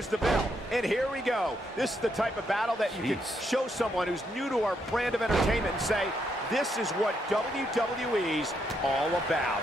There's the bell. And here we go. This is the type of battle that you Jeez. can show someone who's new to our brand of entertainment and say, this is what WWE's all about.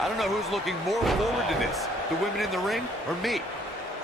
I don't know who's looking more forward to this, the women in the ring or me.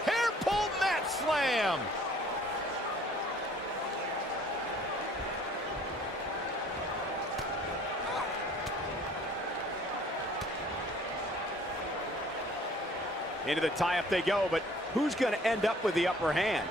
Hair pull mat slam. Into the tie-up they go, but who's going to end up with the upper hand?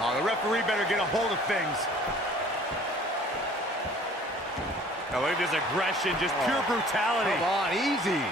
Oh, the referee better get a hold of things. Oh, look at this aggression, just oh. pure brutality. Come on, easy.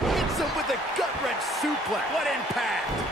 Hits him with a gut-wrench suplex. What impact!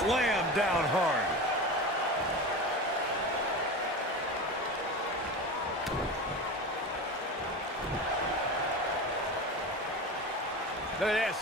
Slam down hard. Look at this.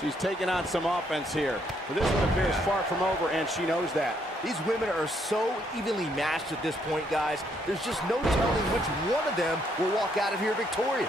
She's taking on some offense here. But this one appears far from over, and she knows that. These women are so evenly matched at this point, guys. There's just no telling which one of them will walk out of here victorious.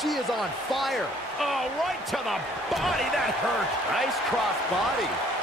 She is on fire. Oh, right to the body. That hurt. Nice cross body.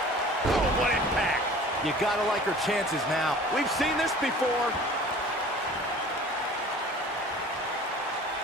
Oh, what impact. You gotta like her chances now. We've seen this before.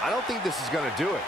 I don't think this is gonna do it.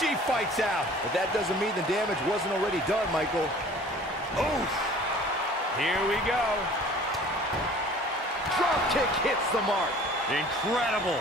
She fights out. But that doesn't mean the damage wasn't already done, Michael. Oof. Here we go. Drop kick hits the mark. Incredible.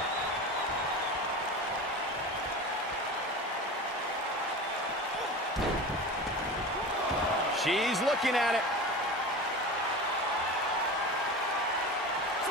She's looking at it.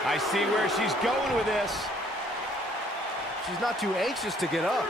I see where she's going with this. She's not too anxious to get up.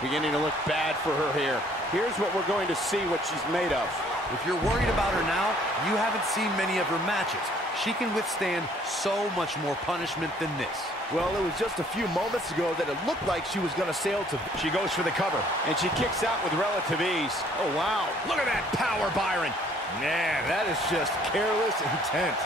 Beginning to look bad for her here. Here's what we're going to see what she's made of. If you're worried about her now, you haven't seen many of her matches. She can withstand so much more punishment than this. Well, it was just a few moments ago that it looked like she was gonna sail to... She goes for the cover, and she kicks out with relative ease. Oh, wow. Look at that power, Byron. Man, that is just careless intent.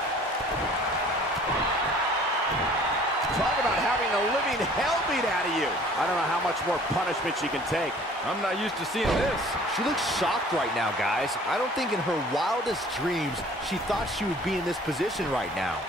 The living hell beat out of you. I don't know how much more punishment she can take. I'm not used to seeing this. She looks shocked right now, guys. I don't think in her wildest dreams she thought she would be in this position right now.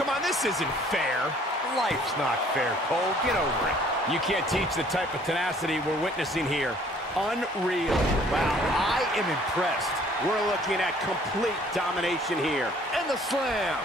Come on, this isn't fair. Life's not fair, Cole. Get over it. You can't teach the type of tenacity we're witnessing here. Unreal. Wow, I am impressed. We're looking at complete domination here. And the slam.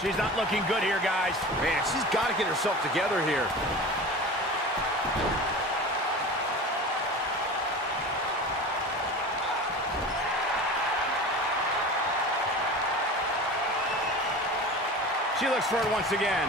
She's not looking good here, guys. Man, she's got to get herself together here. She looks for it once again.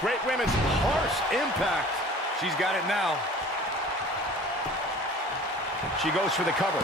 Great women's harsh impact. She's got it now. She goes for the cover.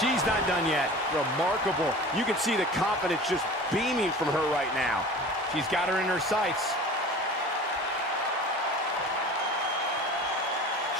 She's not done yet. Remarkable. You can see the confidence just beaming from her right now. She's got her in her sights.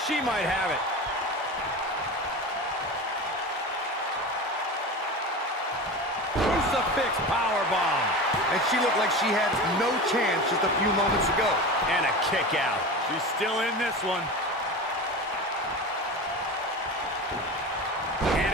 She might have it. Crucifix powerbomb. And she looked like she had no chance just a few moments ago. And a kick out. She's still in this one.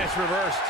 And it's reversed.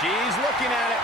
She's looking at it.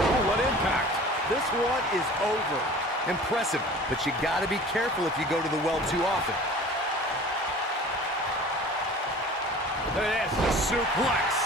Oh, what impact. This one is over. Impressive, but you got to be careful if you go to the well too often. Look at this. Suplex.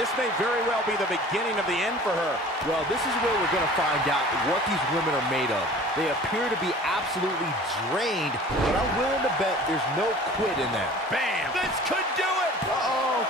This may very well be the beginning of the end for her. Well, this is where we're going to find out what these women are made of. They appear to be absolutely drained, but I'm willing to bet there's no quit in them. Bam. This could do it. Uh-oh.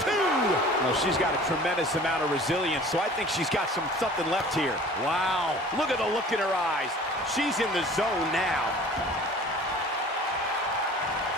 Two. Well, she's got a tremendous amount of resilience, so I think she's got some something left here. Wow. Look at the look in her eyes. She's in the zone now.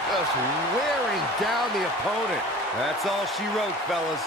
Just wearing down the opponent. That's all she wrote, fellas.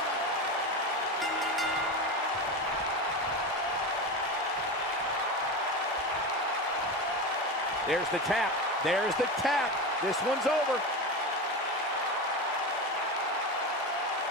There's the tap. There's the tap. This one's over.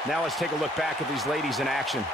Now let's take a look back at these ladies in action.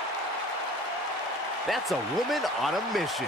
That's a woman on a mission.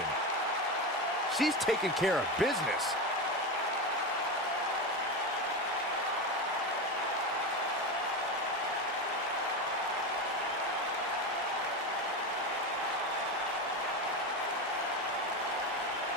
She's taking care of business.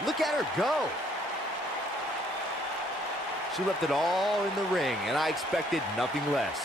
Look at her go. She left it all in the ring, and I expected nothing less.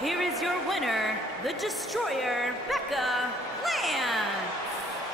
Here is your winner, the Destroyer, Becca Lance.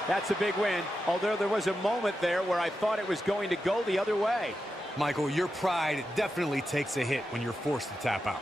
That's a big win, although there was a moment there where I thought it was going to go the other way. Michael, your pride definitely takes a hit when you're forced to tap out.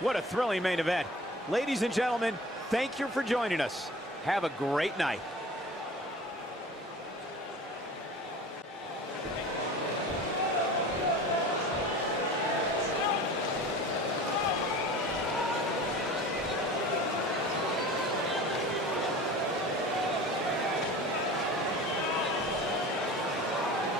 What a thrilling main event. Ladies and gentlemen, thank you for joining us. Have a great night.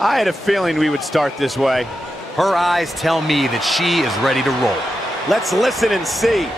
I had a feeling we would start this way. Her eyes tell me that she is ready to roll. Let's listen and see.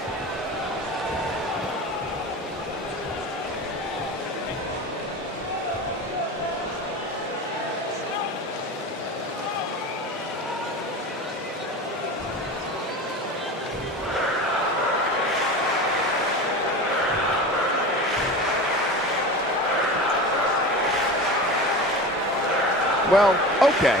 Well, okay.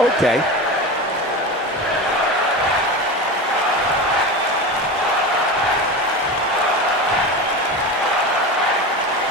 Okay.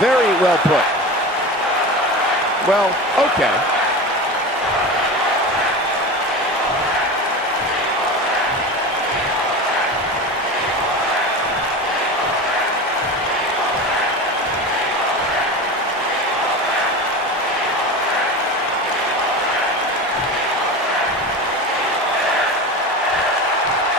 Very well put. Well, okay.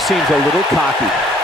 Seems a little cocky.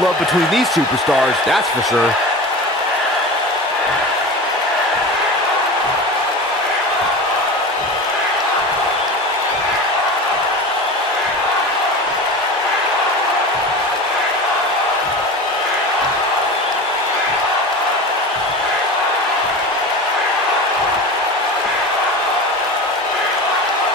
Love between these superstars, that's for sure.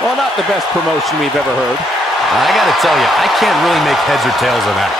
Well, not the best promotion we've ever heard. I gotta tell you, I can't really make heads or tails of that.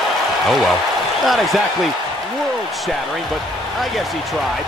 Oh well. Not exactly world-shattering, but I guess he tried.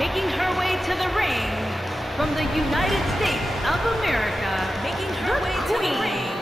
Making her way to the ring from the United States of America. Making her way to the ring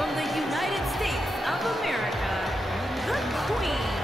from the United States of America. The Queen.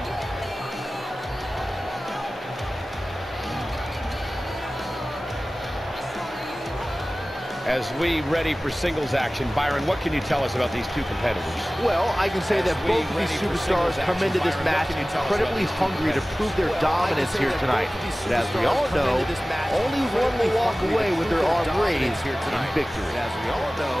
As we ready for singles action, Byron, what can you tell us about these two competitors? Well, I can say that both of these superstars come into this Byron, match what can you tell us incredibly about these two hungry to prove their dominance here tonight. But as we all know, only one will walk away with their arm raised in victory. As we all know,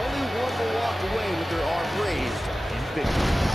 only one will walk away with their arm raised in victory.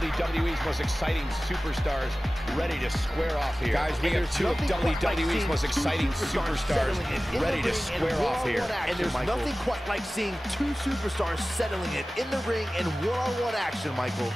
WWE's most exciting superstars ready to square off here. Guys, we have two of WWE's most exciting superstars ready to square off here. And there's nothing quite like seeing two superstars settling it in the ring in one-on-one action, Michael.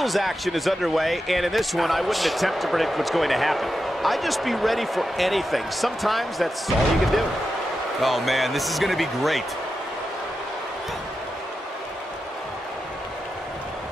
Singles action is underway, and in this one, I wouldn't attempt to predict what's going to happen. I'd just be ready for anything. Sometimes that's all you can do. Oh, man, this is going to be great.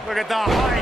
Look at the height.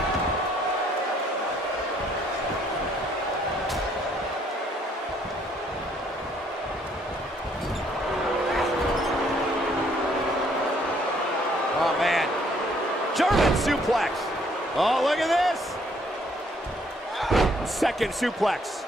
Second suplex.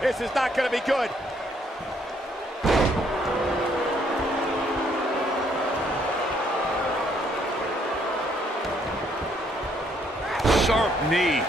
This is not going to be good. Sharp knee.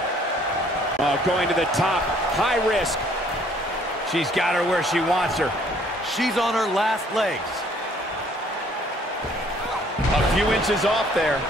Oh, going to the top. High risk. She's got her where she wants her. She's on her last legs. A few inches off there.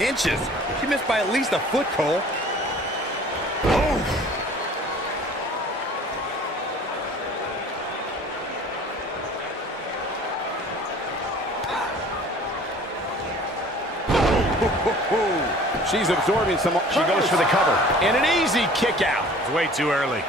Inches. She missed by at least a foot, Cole. She's absorbing some. She goes for the cover. And an easy kick out. It's way too early.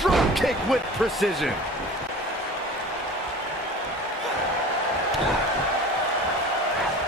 Drop kick with precision.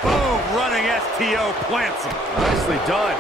Boom, running STO plants him. Nicely done.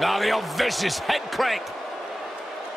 Now the old vicious head crank.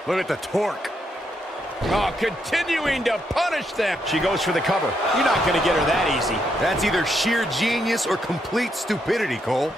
Look at the torque. Oh, continuing to punish them. She goes for the cover. You're not going to get her that easy. That's either sheer genius or complete stupidity, Cole.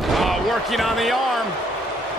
Oh, working on the arm.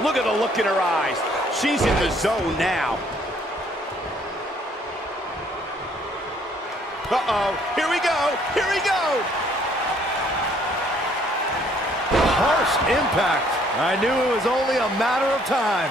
Look at the look in her eyes. She's in the zone now. Uh-oh. Here we go. Here we go. Harsh impact. I knew it was only a matter of time.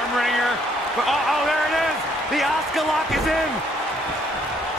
Arm wringer. Uh-oh, oh, there it is. The Oscar lock is in.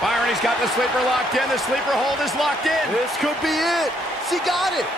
Byron, he's got the sleeper locked in. The sleeper hold is locked in. This could be it. She got it.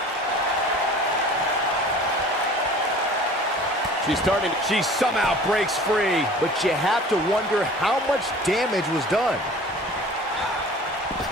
She's starting. She somehow breaks free. But you have to wonder how much damage was done.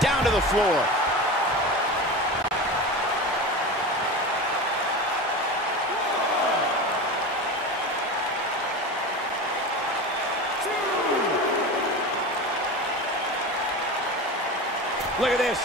Down to the floor. Look at this.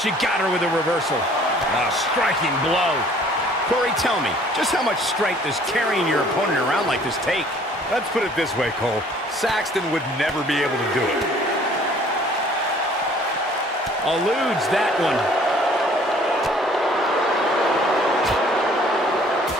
She got her with a reversal. A striking blow. Corey, tell me, just how much strength does carrying your opponent around like this take? Let's put it this way, Cole. Saxton would never be able to do it. Eludes that one.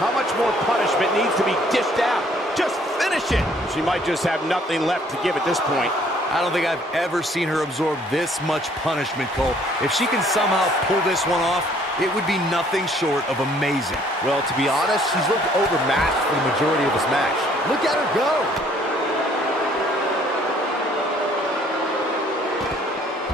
How much more punishment needs to be dished out? Just finish it. She might just have nothing left to give at this point. I don't think I've ever seen her absorb this much punishment, Cole. If she can somehow pull this one off, it would be nothing short of amazing. Well, to be honest, she's looked overmatched for the majority of this match. Look at her go.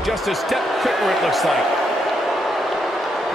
Just a step quicker, it looks like.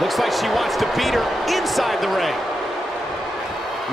Looks like she wants to beat her inside the ring.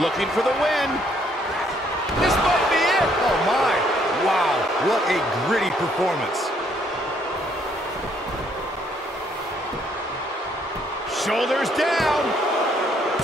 Looking for the win. This might be it. Oh, my. Wow, what a gritty performance. Shoulders down.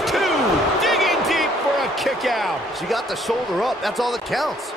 Two. Digging deep for a kick out. She got the shoulder up. That's all that counts.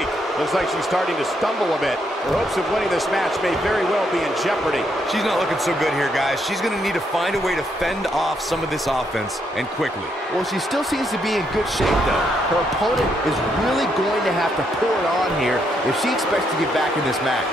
Beautiful. Looks like she's starting to stumble a bit. Her hopes of winning this match may very well be in jeopardy. She's not looking so good here, guys. She's going to need to find a way to fend off some of this offense, and quickly. Well, she still seems to be in good shape, though. Her opponent is really going to have to pour it on here if she expects to get back in this match.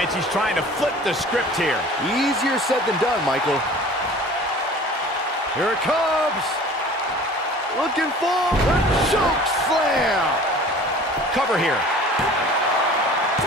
And she's trying to flip the script here. Easier said than done, Michael. Here it comes. Looking for a choke slam. Cover here.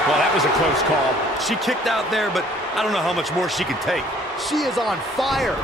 Well, that was a close call. She kicked out there, but I don't know how much more she can take. She is on fire.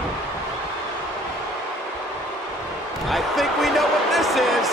I think we know what this is.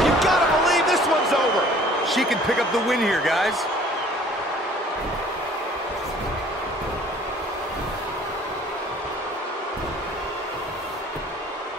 You Gotta believe this one's over. She can pick up the win here, guys.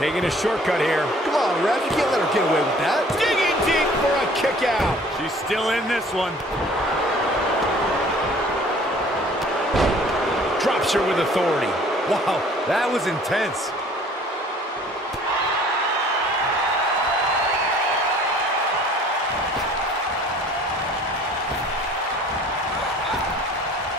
Taking a shortcut here. Come on, ref. You can't let her get away with that. Kick out. She's still in this one. Drops her with authority. Wow, that was intense.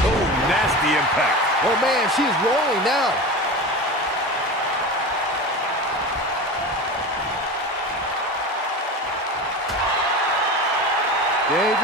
Oh, nasty impact. Oh, man, she's rolling now.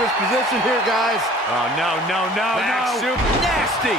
Dangerous position here, guys. Oh, no, no, no, Back no. super nasty.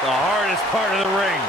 The hardest part of the ring.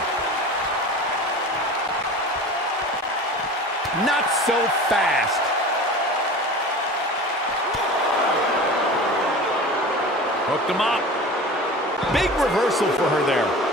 Not so fast. Hooked him up. Big reversal for her there.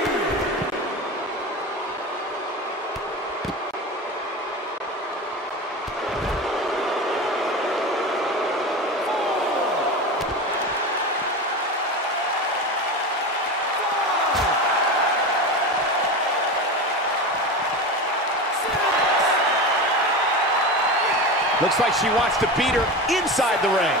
Looks like she wants to beat her inside the ring.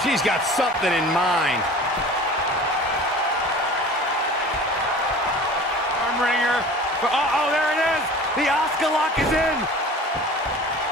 She's got something in mind. Arm wringer. Uh-oh, there it is. The Oscar lock is in.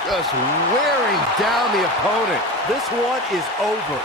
Just wearing down the opponent. This one is over.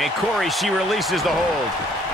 And Corey, she releases the hold.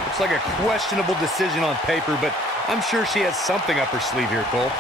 Looks like a questionable decision on paper, but I'm sure she has something up her sleeve here, Cole.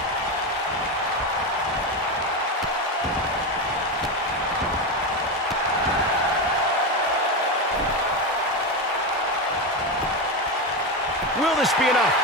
Will this be enough?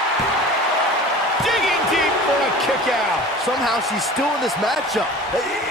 Digging deep for a kick out. Somehow she's still in this matchup.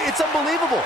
It's unbelievable.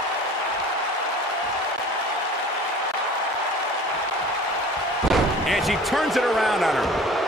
And she turns it around on her.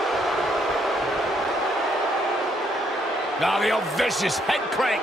Now the old vicious head crank.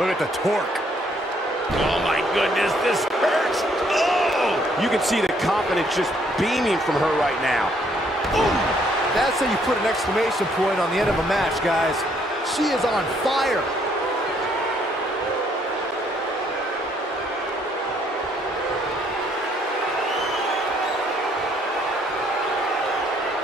Look at the torque. Oh my goodness, this hurts. Oh! You can see the confidence just beaming from her right now. That's how you put an exclamation point on the end of a match, guys. She is on fire.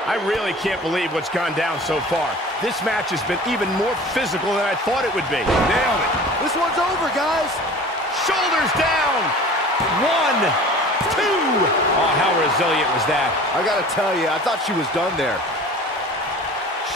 I really can't believe what's gone down so far. This match has been even more physical than I thought it would be. Nailed it. This one's over, guys. Shoulders down. One, two. Oh, how resilient was that? I gotta tell you, I thought she was done there.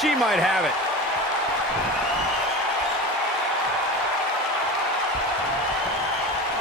She might have it.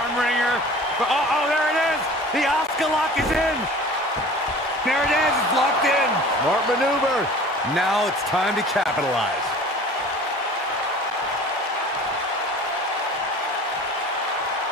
Arm wringer. Uh-oh, there it is. The Oscar lock is in. There it is. It's locked in. Smart maneuver. Now it's time to capitalize.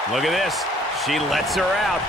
Look at this. She lets her out.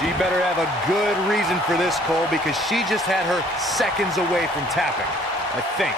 She better have a good reason for this, Cole, because she just had her seconds away from tapping. I think.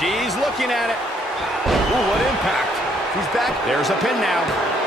She's looking at it. Ooh, what impact. She's back. There's a pin now.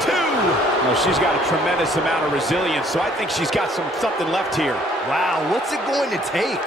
Two. Well, she's got a tremendous amount of resilience, so I think she's got some something left here. Wow, what's it going to take?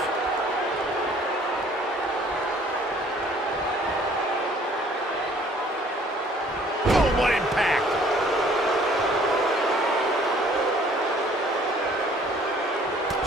Oh, what impact.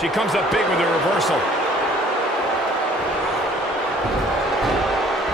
She comes up big with a reversal.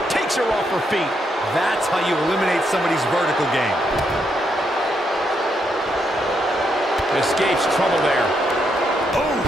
Takes her off her feet. That's how you eliminate somebody's vertical game. Escapes trouble there. Oh!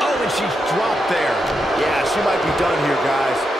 Oh, and she's dropped there. Yeah, she might be done here, guys.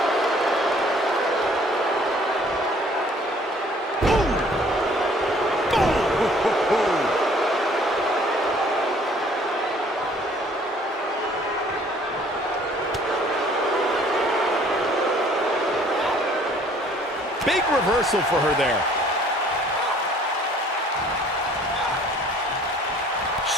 Big reversal for her there.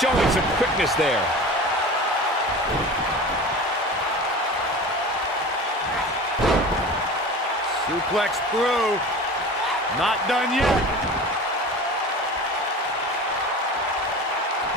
Showing some quickness there. Suplex through. Not done yet.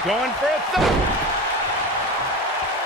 Going for a thumb.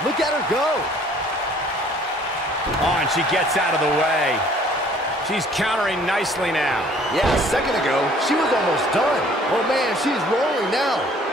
Look at her go. Oh, and she gets out of the way. She's countering nicely now. Yeah, a second ago, she was almost done. Oh, man, she's rolling now.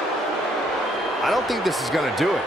I don't think this is going to do it.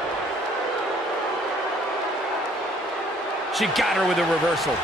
She got her with a reversal.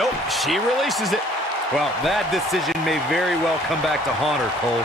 Nope, she releases it. Well, that decision may very well come back to haunt her, Cole.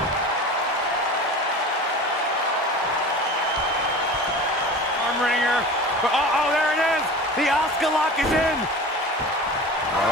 Arm wringer. Oh, oh, there it is. The Oscar lock is in.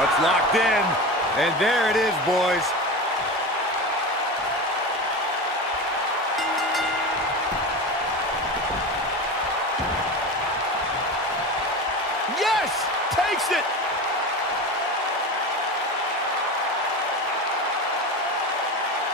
Oh, it's locked in. And there it is, boys. Yes! Takes it!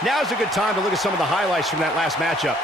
Now's a good time to look at some of the highlights from that last matchup.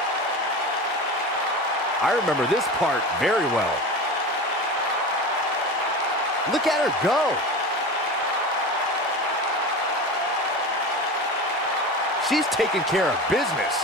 I remember this part very well. Look at her go. She's taking care of business.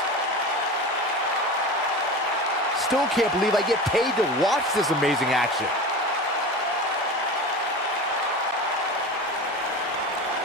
Still can't believe I get paid to watch this amazing action.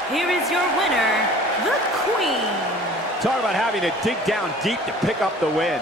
Here is your winner, the Queen. Talk about having to dig down deep to pick up the win.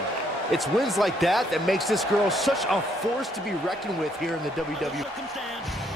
It's wins like that that makes this girl such a force to be reckoned with here in the WWE.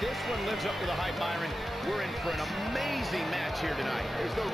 This one lives up to the hype, Byron, we're in for an amazing match here tonight.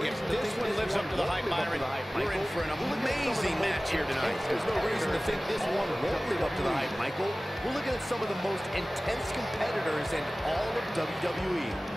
if this one lives up to the hype, Byron, we're in for an amazing match here tonight. There's no reason to think this one won't live up to the hype, Michael. We're looking at some of the most intense competitors in all of. WWE.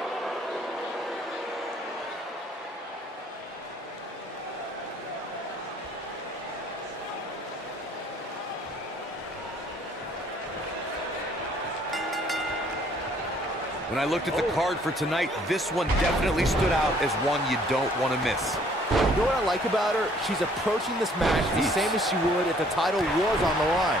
When I looked at the card for tonight, this one definitely stood out as one you don't want to miss. You know what I like about her? She's approaching this match the same as she would if the title was on the line.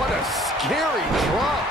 What a scary drop.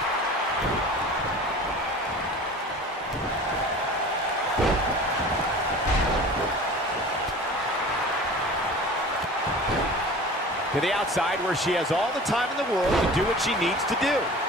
To the outside where she has all the time in the world to do what she needs to do.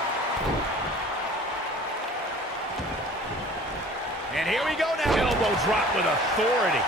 And here we go now. drop with authority.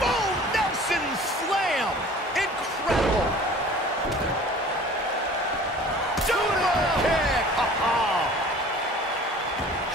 Full Nelson slam. Incredible. Double kick.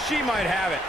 she might have it.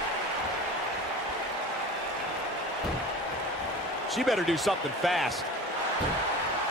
She better do something fast.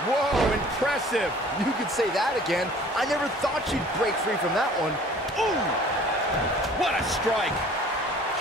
Whoa, impressive. You could say that again. I never thought she'd break free from that one. Ooh, what a strike.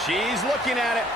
She's looking at it.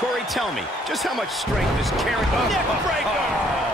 Corey, tell me, just how much strength is Karen... Oh, Neck breaker. oh.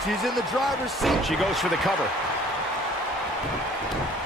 She's in the driver's seat. She goes for the cover.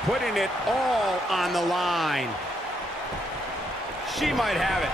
Putting it all on the line. She might have it.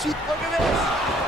She, look at this.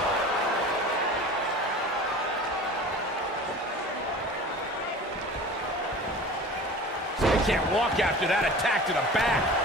They can't walk after that attack to the back.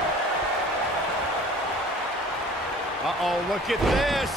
Uh-oh, look at this.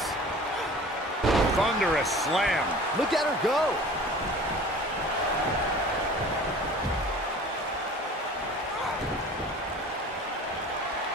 Thunderous slam. Look at her go.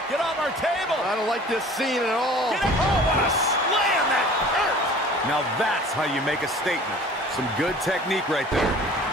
Get off our table. I don't like this scene at all. Get up. Oh, what a slam. That hurt. Now that's how you make a statement. Some good technique right there.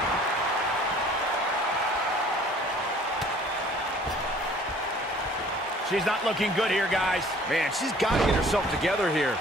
She's not looking good here, guys. Man, she's got to get herself together here.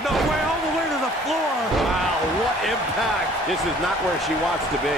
No way, all the way to the floor. Wow, what impact. This is not where she wants to be.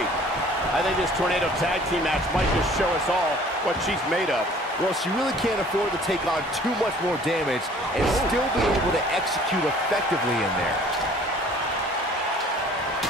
I think this Tornado Tag Team match might just show us all what she's made of. Well, she really can't afford to take on too much more damage and oh. still be able to execute effectively in there.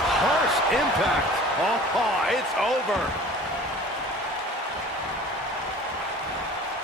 Harsh impact. Oh, it's over.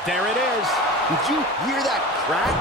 There it is. Did you hear that crack?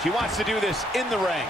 She wants to do this in the ring.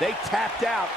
They tapped out.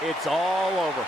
It's all over.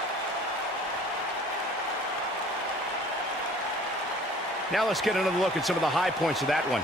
Now let's get another look at some of the high points of that one.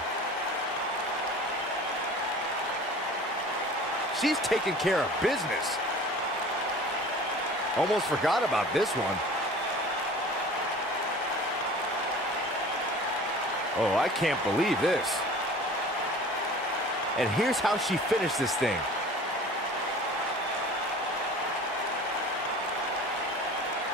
She's taking care of business. Almost forgot about this one. Oh, I can't believe this. And here's how she finished this thing.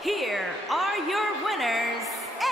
Here are your winners,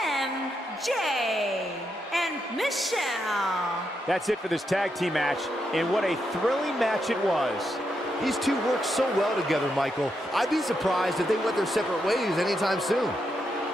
MJ and Michelle. That's it for this tag team match, and what a thrilling match it was. These two work so well together, Michael. I'd be surprised if they went their separate ways anytime soon.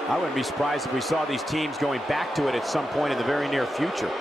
I wouldn't be surprised if we saw these teams going back to it at some point in the very near future.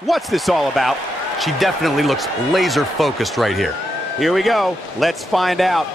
What's this all about? She definitely looks laser focused right here. Here we go. Let's find out.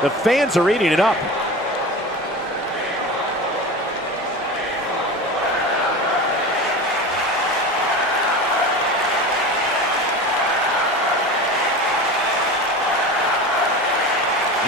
The fans are eating it up.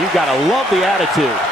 You gotta love the attitude.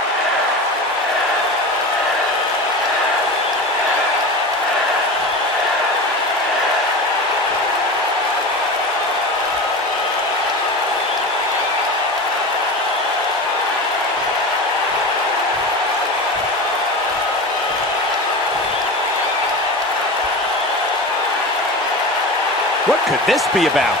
What could this be about?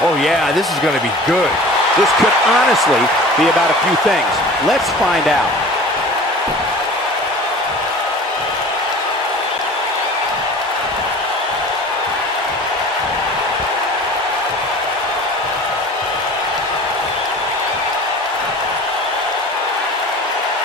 Oh, yeah, this is going to be good. This could honestly be about a few things. Let's find out.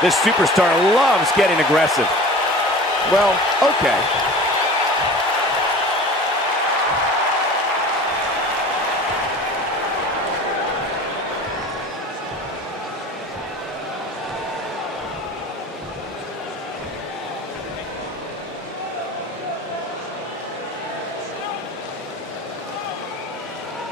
This superstar loves getting aggressive. Well, okay.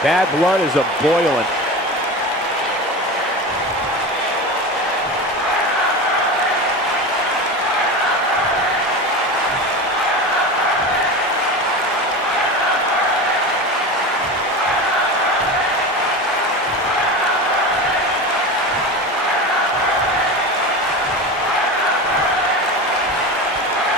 Bad blood is a boiling.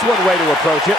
That's one way to approach it.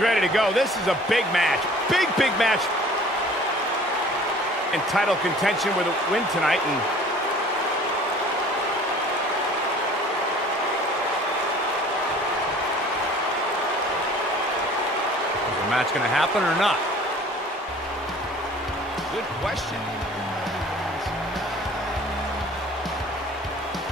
Ready to go. This is a big match. Big, big match. In title contention with a win tonight. And Is the match going to happen or not? Good question.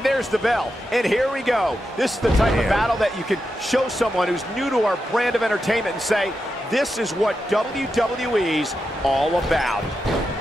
And there's the bell. And here we go. This is the type Man. of battle that you can show someone who's new to our brand of entertainment and say, this is what WWE's all about.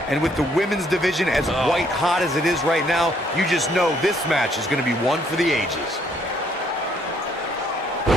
And with the women's division as oh. white hot as it is right now, you just know this match is going to be one for the ages.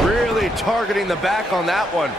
Really targeting the back on that one.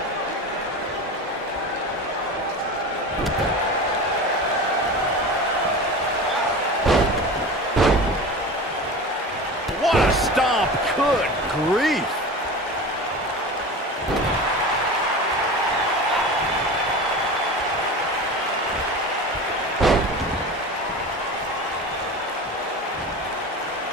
What a stomp. Good grief.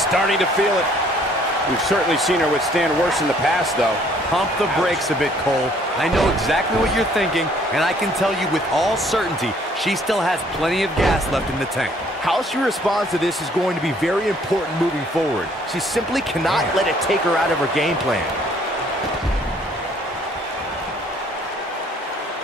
She's starting to feel it. We've certainly seen her withstand worse in the past, though. Pump the brakes a bit, Cole. I know exactly what you're thinking, and I can tell you with all certainty, she still has plenty of gas left in the tank. How she responds to this is going to be very important moving forward. She simply cannot let it take her out of her game plan.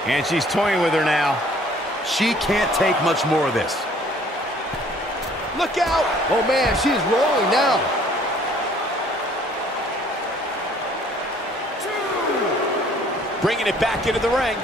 And she's toying with her now. She can't take much more of this. Look out! Oh, man, she's rolling now. Bringing it back into the ring.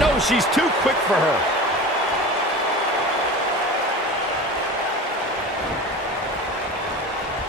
No, she's too quick for her.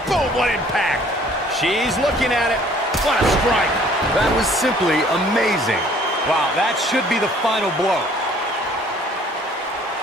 Boom, what impact. She's looking at it. What a strike. That was simply amazing. Wow, that should be the final blow.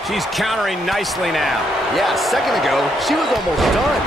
She's countering nicely now. Yeah, a second ago, she was almost done.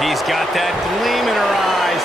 She's got that gleam in her eyes.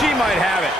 She might have it.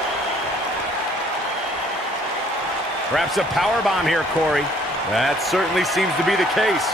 Perhaps a power bomb here, Corey. That certainly seems to be the case.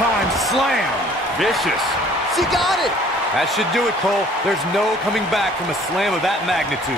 Time slam. Vicious. She got it. That should do it, Cole. There's no coming back from a slam of that magnitude.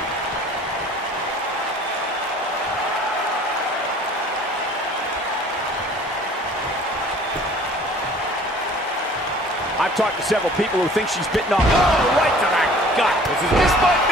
I've talked to several people who think she's bitten off. Oh, right to the gut. This, is, this might be it.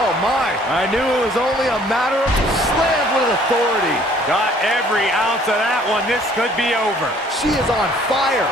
Oh, my. I knew it was only a matter of slam with authority. Got every ounce of that one. This could be over. She is on fire.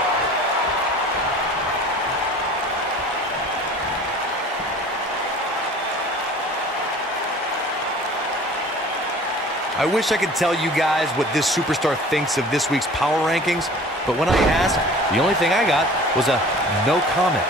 I wish I could tell you guys what this superstar thinks of this week's power rankings, but when I asked, the only thing I got was a no comment.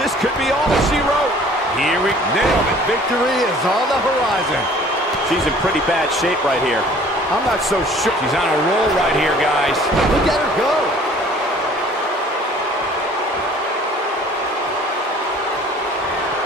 This could be all she wrote. Here we nailed it. Victory is on the horizon. She's in pretty bad shape right here. I'm not so sure. She's on a roll right here, guys. Look at her go.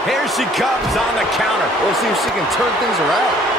Here she comes on the counter. We'll see if she can turn things around.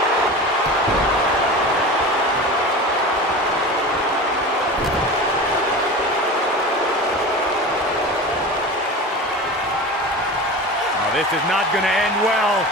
This is not going to end well.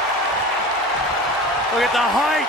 Look at the height.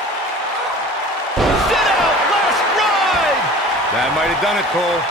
Sit out, last ride. That might have done it, Cole.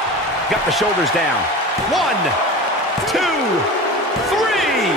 Got the shoulders down. One, two, three.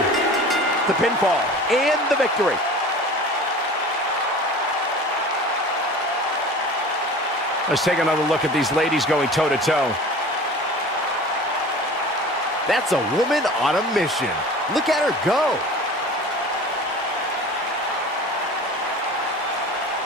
The pinfall and the victory. Let's take another look at these ladies going toe-to-toe. -to -toe. That's a woman on a mission. Look at her go.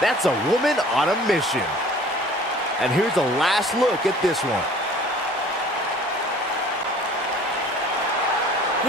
That's a woman on a mission. And here's a last look at this one.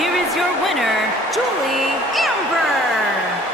Here is your winner, Julie Amber.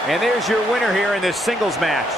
And there's your winner here in this singles match.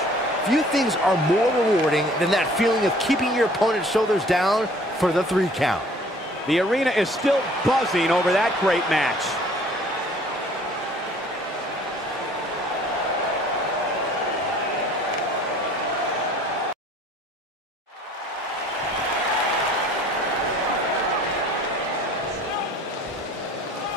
Few things are more rewarding than that feeling of keeping your opponent's shoulders down for the three count. The arena is still buzzing over that great match.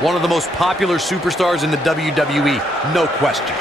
One of the most popular superstars in the WWE, no question.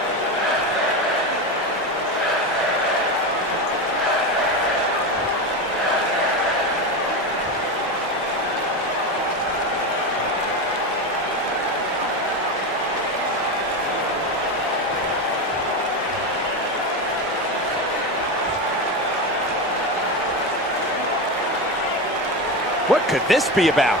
What could be about?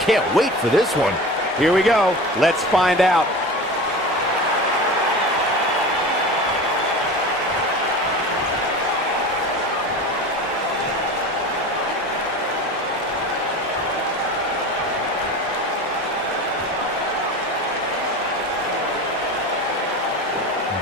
Can't wait for this one. Here we go. Let's find out.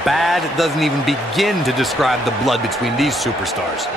Bad doesn't even begin to describe the blood between these superstars.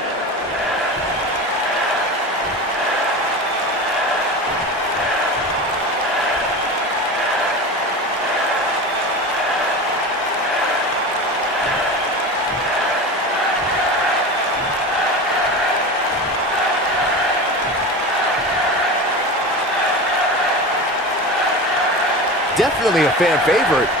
Definitely a fan favorite.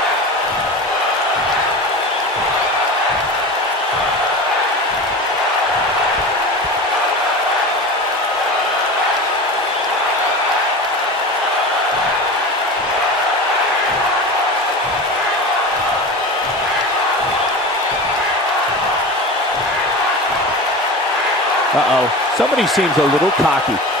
Seems a little cocky.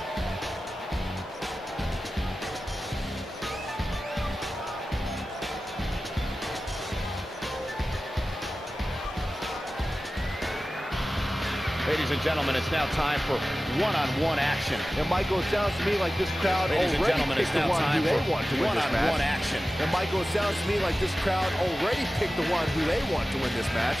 Gentlemen, it's now time for one-on-one action. And Michael, it sounds to me like this crowd Ladies and already gentlemen, picked it's the one time who they want to win this one-on-one action. And Michael, it sounds to me like this crowd already picked the one who they want to win this match.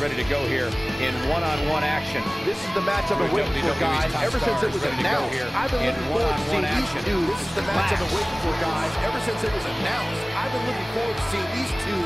Ready to go here in one-on-one action. This is the match I've been Two of waiting for, guys. Ever since it was ready to go announced, I've been looking forward to seeing these two. This is the match been Clash. waiting for, guys. Ever since it was announced, I've been looking forward to seeing these two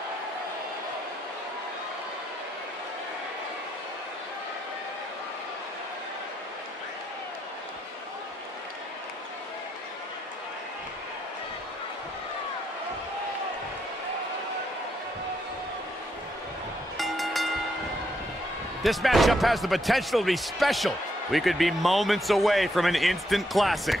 This matchup has the potential to be special. We could be moments away from an instant classic.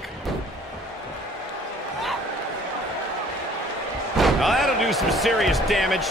Now that'll do some serious damage.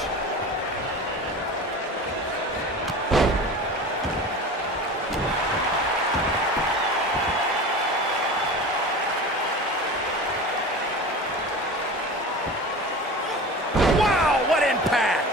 Wow, what impact!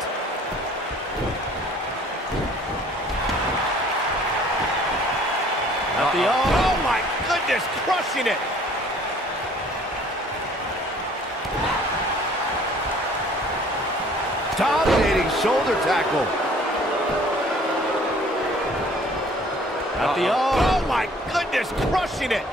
At the oh my goodness, crushing it! Dominating shoulder tackle. At the oh, oh my goodness, crushing it!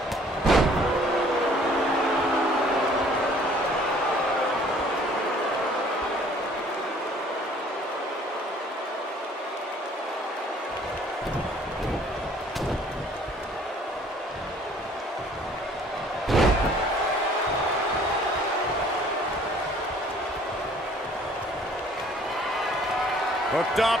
Hooked up.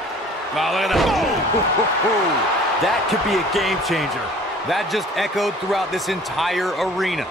Wow, look at that. Boom! That could be a game changer. That just echoed throughout this entire arena.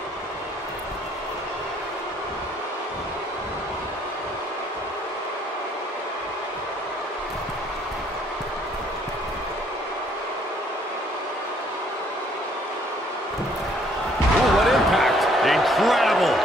Ooh, what impact! Incredible.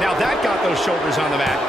Now that got those shoulders on the mat.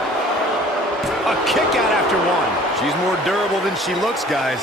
A kick out after one. She's more durable than she guys.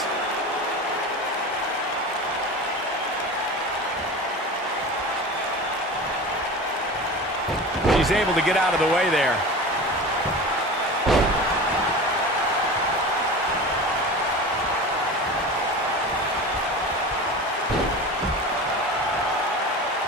She's able to get out of the way there.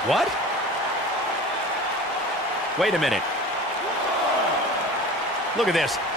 What? Wait a minute. Look at this.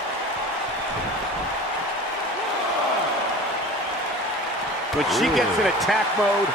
When she gets in attack mode,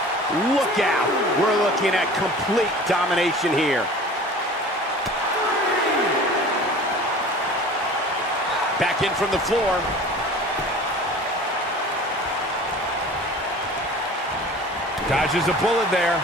look out. We're looking at complete domination here. Back in from the floor. Dodges a bullet there.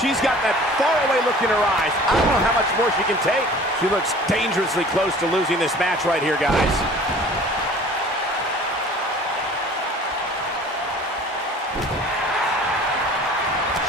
She's got that faraway look in her eyes. I don't know how much more she can take. She looks dangerously close to losing this match right here, guys.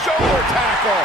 Shoulder tackle.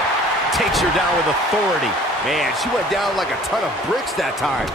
Takes her down with authority. Man, she went down like a ton of bricks that time.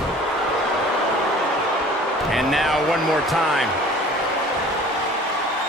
And now one more time.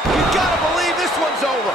You gotta believe this one's over.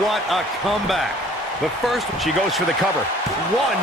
What a comeback. But first, she goes for the cover. One,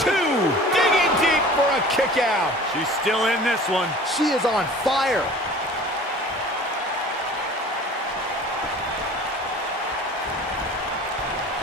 two, digging deep for a kick out. She's still in this one. She is on fire.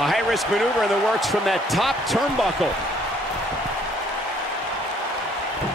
A high-risk maneuver in the works from that top turnbuckle.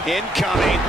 Incoming.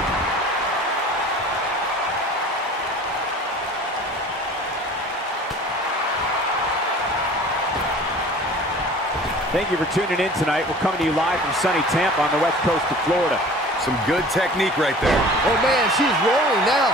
Thank you for tuning in tonight. We're coming to you live from sunny Tampa on the west coast of Florida. Some good technique right there. Oh man, she's rolling now.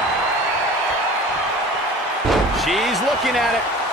She's looking at it.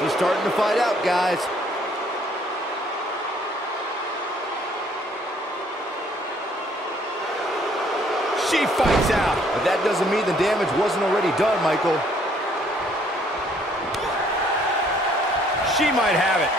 She's starting to fight out, guys. She fights out. But that doesn't mean the damage wasn't already done, Michael. She might have it.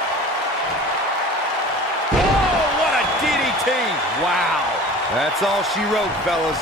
Oh, what a DDT. Wow. That's all she wrote, fellas.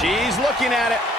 She's looking at it.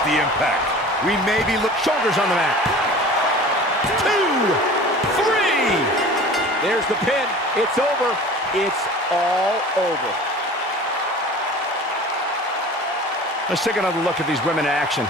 Nasty impact. We may be look Shoulders on the mat. Two, three. There's the pin. It's over. It's all over. Let's take another look at these women in action.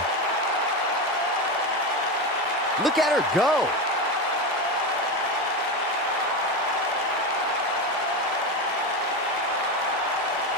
Look at her go.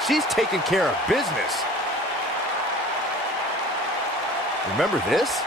She's taking care of business. Remember this?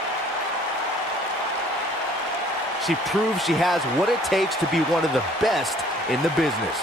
She proves she has what it takes to be one of the best in the business.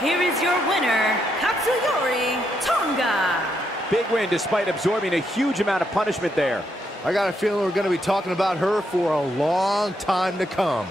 Here is your winner, Katsuyori Tonga. Big win despite absorbing a huge amount of punishment there. I got a feeling we're going to be talking about her for a long time to come.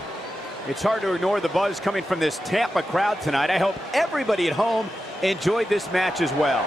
It's hard to ignore the buzz coming from this Tampa crowd tonight. I hope everybody at home enjoyed this match as well.